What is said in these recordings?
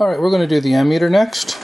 Alright, we're going to do the ammeter next.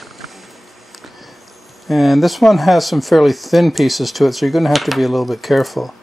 And this one has some fairly thin pieces to it, so you're going to have to be a little bit careful.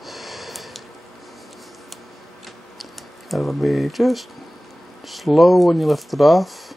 That'll be just slow when you lift it off.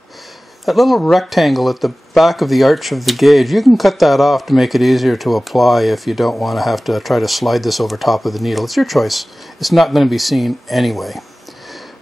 That little rectangle at the back of the arch of the gauge, you can cut that off to make it easier to apply if you don't want to have to try to slide this over top of the needle. It's your choice. It's not going to be seen anyway.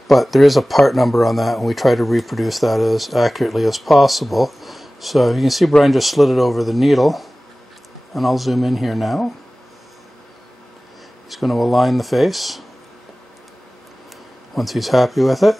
But there is a part number on that and we try to reproduce that as accurately as possible. So you can see Brian just slid it over the needle and I'll zoom in here now. He's going to align the face. Once he's happy with it,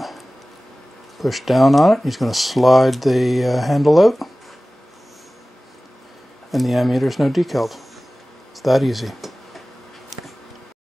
push down on it. He's going to slide the uh, handle out and the ammeter is now decaled. It's that easy.